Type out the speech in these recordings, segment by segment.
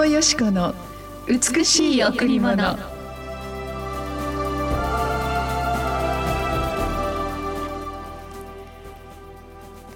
藤よしこの美しい贈り物。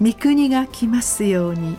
御国が来ますように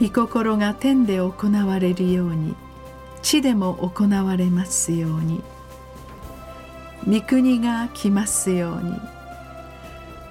御心が天で行われるように地でも行われますように御国が来ますよ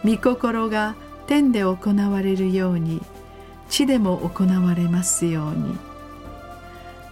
うに御心が天で行われるように地でも行われますように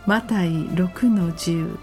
マタイ6の10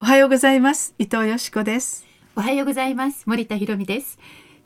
おはようございます。伊藤よしこです。おはようございます。森田博美です。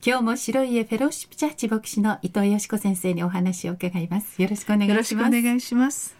今日も白い家フェローシップチャーチ牧師の伊藤よしこ先生にお話を伺います。よろしくお願いします。よろしくお願いします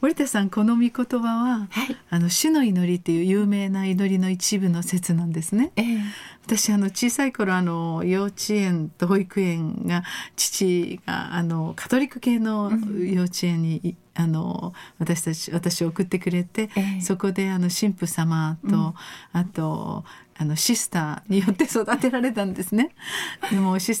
森田さんこの御言葉は、はい、あの主の祈りっていう有名な祈りの一部の説なんですね、えー、私あの小さい頃あの幼稚園と保育園が父があのカトリック系の幼稚園に、うんあの私たち私を送ってくれて、えー、そこであの神父様と、うん、あとあのシスターによって育てられたんですね。でもシス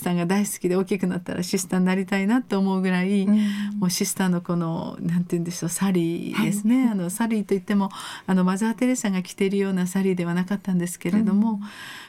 ターが大好きで大きくなったらシスターになりたいなと思うぐらい、うん、もうシスターのこのなんて言うんでしょうサリーですね、はい、あのサリーといってもあのマザー・テレサが着ているようなサリーではなかったんですけれども、うん、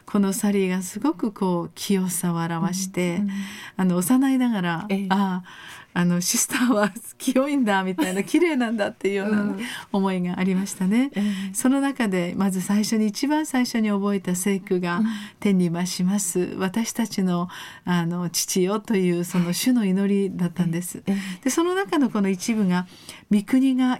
このサリーがすごくこう清さを表して、うん、あの幼いながら、ええ、あああのシスターは清いんだみたいな綺麗なんだっていうような思いがありましたね。うん、その中でまず最初に一番最初に覚えた聖句が「天に増します。私たちのあの父よ」というその主の祈りだったんです。でその中のこの一部が「御国が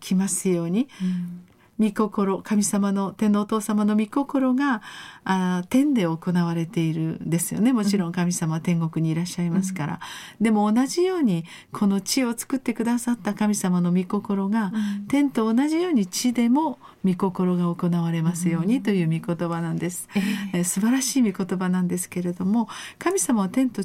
来ますように」うん御心神様の天皇お父様の御心があ天で行われているんですよね。もちろん神様は天国にいらっしゃいますから、うん、でも同じようにこの地を作ってくださった神様の御心が、うん、天と同じように地でも御心が行われますようにという御言葉なんです、えー、素晴らしい御言葉なんですけれども神様は天と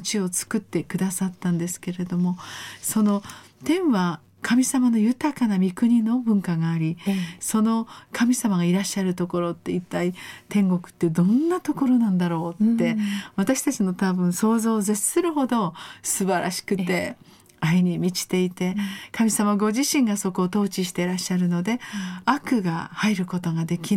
地を作ってくださったんですけれどもその天は神様の豊かな御国の文化があり、ええ、その神様がいらっしゃるところって一体天国ってどんなところなんだろうって、うん、私たちの多分想像を絶するほど素晴らしくて。え愛に満ちていて神様ご自身がそこを統治していらっしゃるので、悪が入ることができ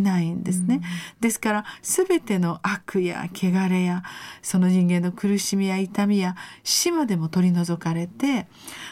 ないんですね。ですから全ての悪や汚れやその人間の苦しみや痛みや死までも取り除かれて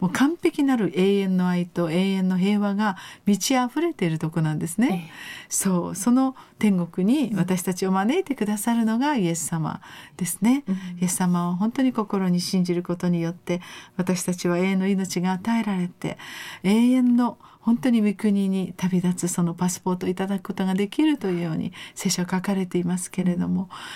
もう完璧なる永遠の愛と永遠の平和が満ち溢れているとこなんですね。そうその天国に私たちを招いてくださるのがイエス様ですね。イエス様を本当に心に信じることによって私たちは永遠の命が与えられて永遠の本当に御国に旅立つそのパスポートをいただくことができるというように聖書は書かれていますけれども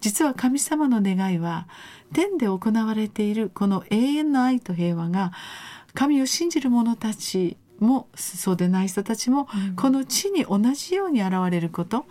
実は神様の願いは天で行われているこの永遠の愛と平和が神を信じる者たちもそうでない人たちも、この地に同じように現れること、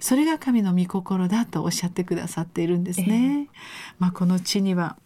それが神の御心だとおっしゃってくださっているんですね。えー、まあ、この地には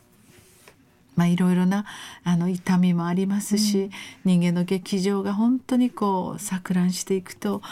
まあ、いろいろなあの痛みもありますし、うん、人間の劇場が本当にこう錯乱していくと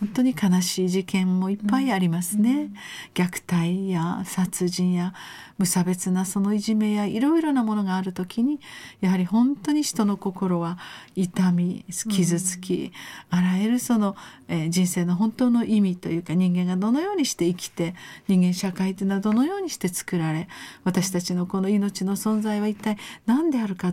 本当に悲しい事件もいっぱいありますね。うん、虐待や殺人や無差別なそのいじめやいろいろなものがある時にやはり本当に人の心は痛み傷つき、うん、あらゆるその、えー、人生の本当の意味というか人間がどのようにして生きて人間社会というのはどのようにして作られ私たちのこの命の存在は一体何であるか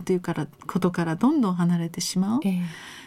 というからことからどんどん離れてしまう、えー、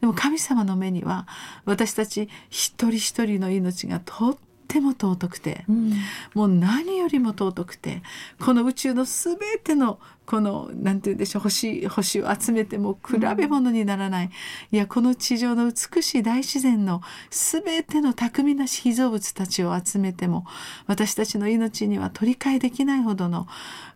でも神様の目には私たち一人一人の命がとっても尊くて、うん、もう何よりも尊くてこの宇宙の全てのこの何て言うんでしょう星星を集めても比べ物にならない、うん、いやこの地上の美しい大自然の全ての巧みな被造物たちを集めても私たちの命には取り替えできないほどの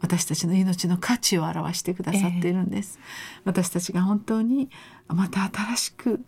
私たちの命の価値を表してくださっているんです。えー、私たちが本当にまた新しく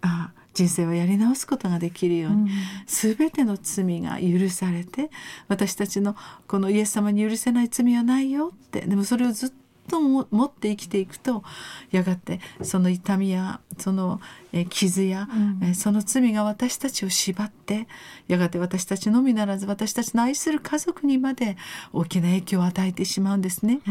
あ人生をやり直すことができるように、うん、全ての罪が許されて私たちのこのイエス様に許せない罪はないよってでもそれをずっと持って生きていくとやがてその痛みやその傷や、うん、その罪が私たちを縛ってやがて私たちのみならず私たちの愛する家族にまで大きな影響を与えてしまうんですね。う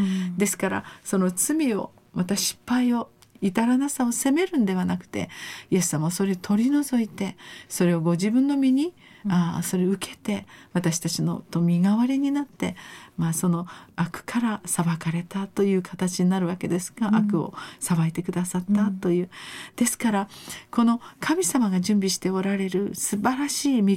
ん、ですからその罪をまた失敗を至らなさを責めるんではなくてイエス様はそれを取り除いてそれをご自分の身にああそれを受けて私たちのと身代わりになって、まあ、その悪から裁かれたという形になるわけですが、うん、悪を裁いてくださったという、うん、ですからこの神様が準備しておられる素晴らしい御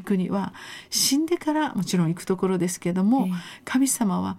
国は死んでからもちろん行くところですけども、神様は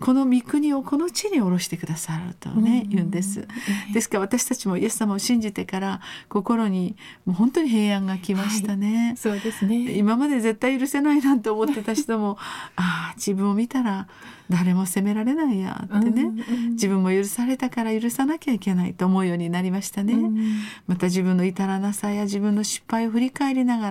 この御国をこの地に下ろしてくださるとね、言うんです。ですから私たちもイエス様を信じてから心にもう本当に平安が来ましたね。はい、そうですね。今まで絶対許せないなんて思ってた人もああ自分を見たら誰も責められないやってね、うんうん、自分も許されたから許さなきゃいけないと思うようになりましたね、うん、また自分の至らなさや自分の失敗を振り返りなが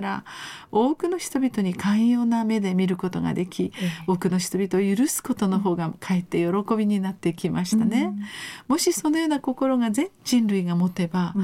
ら多くの人々に寛容な目で見ることができ、多くの人々を許すことの方がかえって喜びになってきましたね、もしそのような心が全人類が持てば、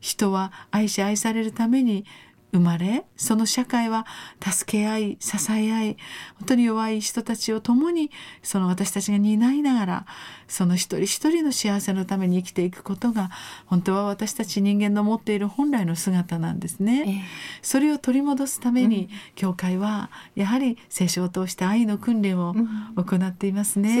人は愛し愛されるために生まれその社会は助け合い支え合い本当に弱い人たちを共にその私たちが担いながらその一人一人の幸せのために生きていくことが本当は私たち人間の持っている本来の姿なんですね。えー、それを取り戻すために、うん、教会はやはり聖書を通して愛の訓練を行っていますね。う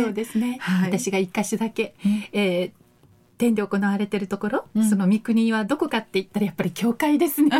ん、そうですね、はい、私が一箇所だけ、えー天で行われてるところ、うん、その御国はどこかって言ったらやっぱり教会ですね。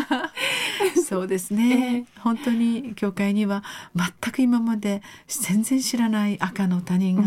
そうですね、えー、本当に教会には全く今まで全然知らない赤の他人が、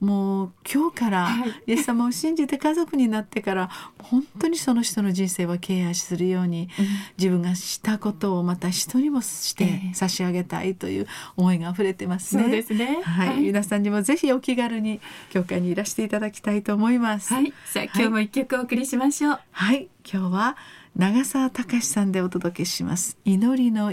うん、もう今日からイエス様を信じて家族になってから本当にその人の人生をケアするように、うん、自分がしたことをまた人にもして差し上げたいという思いが溢れてますね。そうですね。はい、はい、皆さんにもぜひお気軽に教会にいらしていただきたいと思います。はい、今日も一曲お送りしましょう。はい、今日は長澤隆さんでお届けします。祈りの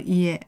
家。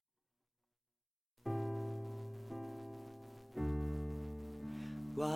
私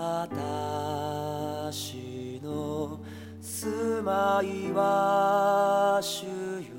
の住まいは主よ。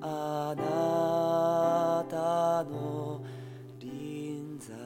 あなたの臨在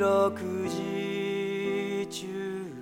白くじ中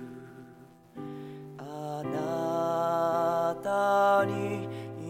あなたに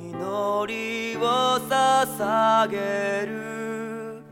祈りを捧げる。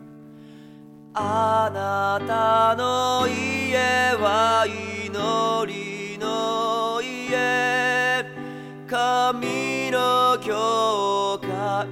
あなたの家は祈りの家神の教会は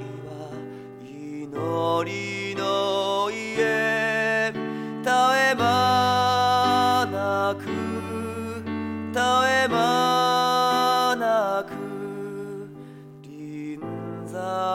祈り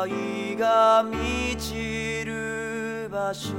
在が満ちる場所。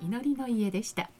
祈りの家でした。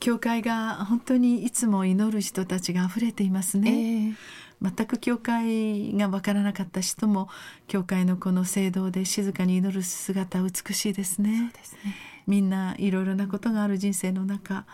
教会が本当にいつも祈る人たちが溢れていますね、えー、全く教会がわからなかった人も教会のこの聖堂で静かに祈る姿美しいですね。ですね。みんないろいろなことがある人生の中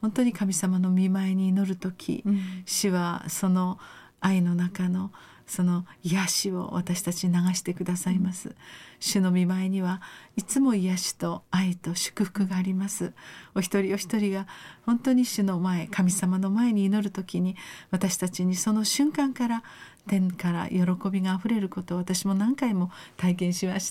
本当に神様の見舞いに祈る時、うん、主はその愛の中のその癒しを私たちに流してくださいます。主の御前にはいつも癒しと愛と祝福があります。お一人お一人が本当に主の前、神様の前に祈る時に私たちにその瞬間から天から喜びがあふれることを私も何回も体験しまし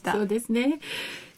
た。そうですね。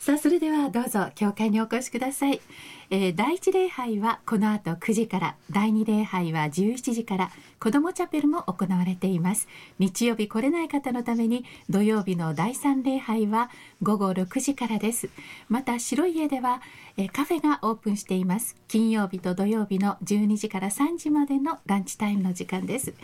さあそれではどうぞ教会にお越しください、えー、第一礼拝はこの後9時から第二礼拝は11時から子どもチャペルも行われています。日曜日来れない方のために土曜日の第三礼拝は午後6時からです。また白い家では、えー、カフェがオープンしています。金曜日と土曜日の12時から3時までのランチタイムの時間です。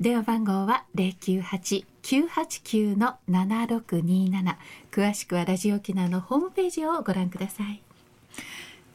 電話番号は098-989の7627詳しくはラジオ沖縄のホームページをご覧ください、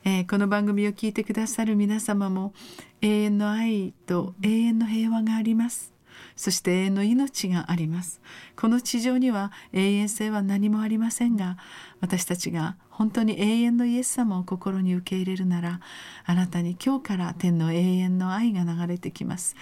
えー、この番組を聞いてくださる皆様も永遠の愛と永遠の平和があります。そして永遠の命があります。この地上には永遠性は何もありませんが私たちが本当に永遠のイエス様を心に受け入れるならあなたに今日から天の永遠の愛が流れてきます。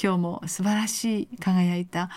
今日も素晴らしい輝いた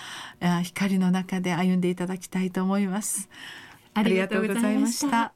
光の中で歩んでいただきたいと思います。ありがとうございました